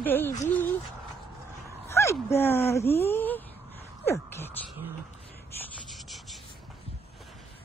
baby. Hi, buddy. Look at you.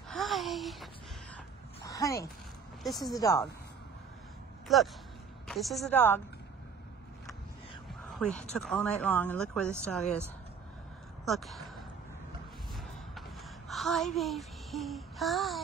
Hi. Honey, this is the dog. Look, this is the dog. We took all night long and look where this dog is. Look. Hi, baby. Hi.